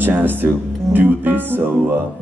chance to do this. So uh,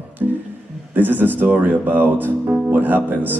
this is a story about what happens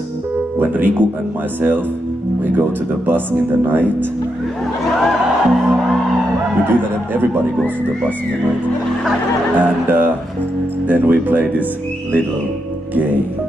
when Riku and myself we go to the bus in the night. We do that. Everybody goes to the bus in the night, and uh, then we play this little game.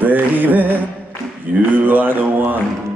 Baby, you are the one.